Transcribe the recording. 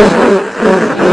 Oh,